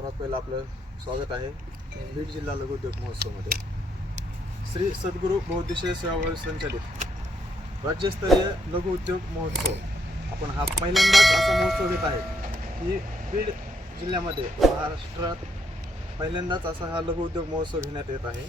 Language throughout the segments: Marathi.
सर्वात पहिलं आपलं स्वागत आहे बीड जिल्हा लघु उद्योग महोत्सवमध्ये. श्री सद्गुरू बहुउद्देशीय सेवाभावी संचालित राज्यस्तरीय लघुउद्योग महोत्सव. आपण हा पहिल्यांदाच असा महोत्सव घेत आहे की बीड जिल्ह्यामध्ये महाराष्ट्रात पहिल्यांदाच असा हा लघुउद्योग महोत्सव घेण्यात येत आहे.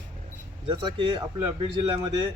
ज्याचा की आपल्या बीड जिल्ह्यामध्ये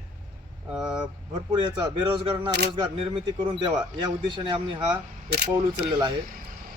भरपूर याचा बेरोजगारांना रोजगार निर्मिती करून द्यावा या उद्देशाने आम्ही हा एक पाऊल उचललेला आहे.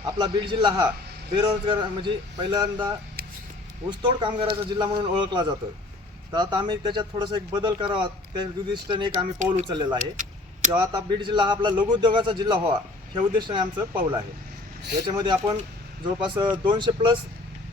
आपला बीड जिल्हा हा बेरोजगार म्हणजे पहिल्यांदा ऊसतोड कामगाराचा जिल्हा म्हणून ओळखला जातो. तर आता आम्ही त्याच्यात थोडासा एक बदल करावा त्या उद्दिष्टाने एक आम्ही पाऊल उचललेलं आहे. तेव्हा आता बीड जिल्हा हा आपला लघुउद्योगाचा जिल्हा व्हावा ह्या उद्दिष्टाने आमचं पाऊल आहे. याच्यामध्ये आपण जवळपास दोनशे प्लस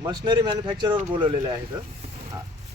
मशिनरी मॅन्युफॅक्चरर बोलवलेले आहेत.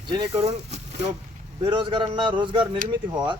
जेणेकरून किंवा बेरोजगारांना रोजगार निर्मिती व्हावा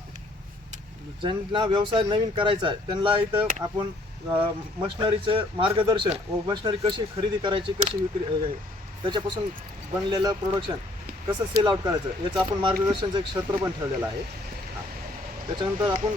ज्यांना व्यवसाय नवीन करायचा आहे त्यांना इथं आपण मशिनरीचं मार्गदर्शन व मशिनरी कशी खरेदी करायची कशी विक्री त्याच्यापासून बनलेलं प्रोडक्शन कसं सेल आउट करायचं याचं आपण मार्गदर्शनचं एक क्षेत्र पण ठेवलेलं आहे. त्याच्यानंतर आपण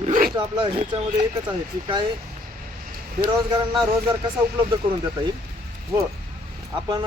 उद्दिष्ट आपला ह्याच्यामध्ये एकच आहे की काय बेरोजगारांना रोजगार कसा उपलब्ध करून देता येईल व आपण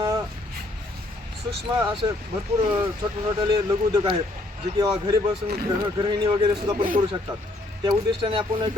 सूक्ष्म असे भरपूर छोटे छोटे लघु उद्योग आहेत जे की घरी बसून ग्रह- गृहिणी वगैरे सुद्धा पण करू शकतात. त्या उद्दिष्टाने आपण एक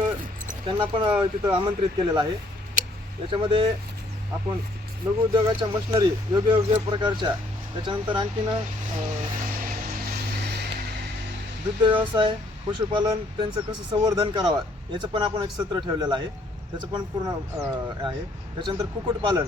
त्यांना पण तिथं आमंत्रित केलेलं आहे. याच्यामध्ये आपण लघु उद्योगाच्या मशनरी योग्य योग्य प्रकारच्या त्याच्यानंतर आणखीन दुग्ध व्यवसाय पशुपालन त्यांचं कसं संवर्धन करावं याचं पण आपण एक सत्र ठेवलेलं आहे. त्याचं पण पूर्ण आहे. त्याच्यानंतर कुक्कुटपालन.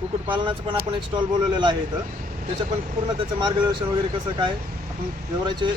कुक्कुटपालनाचं पण आपण एक स्टॉल बोलवलेला आहे इथं. त्याचं पण पूर्ण त्याचं मार्गदर्शन वगैरे कसं काय आपण देवराचे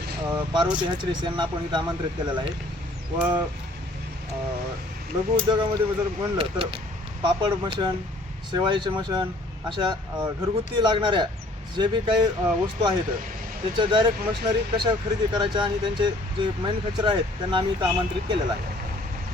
पार्वती हॅचरीस यांना आपण इथं आमंत्रित केलेलं आहे. व लघु उद्योगामध्ये जर म्हणलं तर पापड मशन शेवाळीचे मशन अशा घरगुती लागणाऱ्या जे बी काही वस्तू आहेत त्याच्या डायरेक्ट मशिनरी कशा खरेदी करायच्या आणि त्यांचे जे मॅन्युफॅक्चर आहेत त्यांना आम्ही इथं आमंत्रित केलेलं आहे.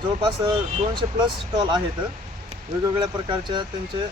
जवळपास दोनशे प्लस स्टॉल आहेत वेगवेगळ्या प्रकारच्या त्यांचे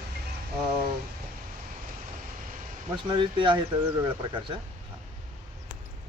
मशनरी मशिनरी ते आहेत वेगवेगळ्या प्रकारच्या. हां.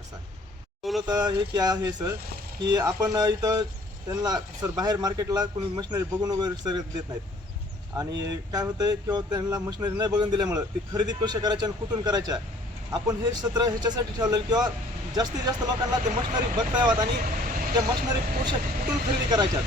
असं आहे. हे की आहे सर की आपण इथं त्यांना सर बाहेर मार्केटला कोणी मशिनरी बघून वगैरे सर देत नाहीत. आणि काय होतंय किंवा त्यांना मशिनरी नाही बघून दिल्यामुळं ती खरेदी कशा करायच्या आणि कुठून करायच्या आपण हे सत्र ह्याच्यासाठी ठेवलेलं किंवा जास्तीत जास्त लोकांना ते मशिनरी बघता यावात आणि त्या मशिनरी कुठं कुठून खरेदी करायच्यात?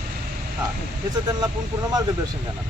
हां ह्याचं त्यांना पूर्ण मार्गदर्शन देणार